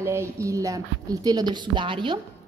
a lei il, il telo del sudario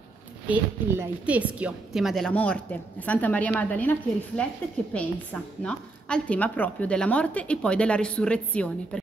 e il, il, teschio, tema della morte. Santa Maria Maddalena che riflette, che pensa no? al tema proprio della morte e poi della risurrezione.